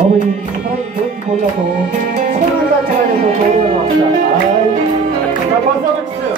어머니 사랑이 뭔지 몰라서 손을 자체가 돼서 노래를 합니다. 자 박수 한번 주세요.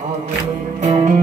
아, 네.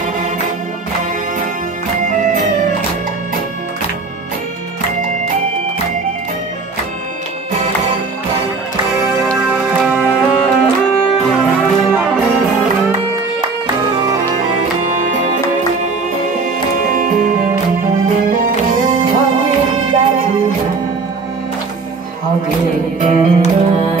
Oh, oh,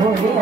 oh,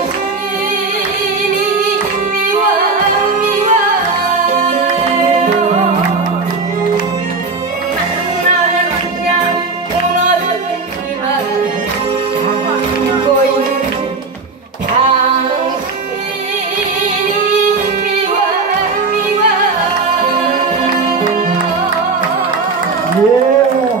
예.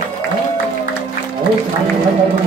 아유, 잘한다고.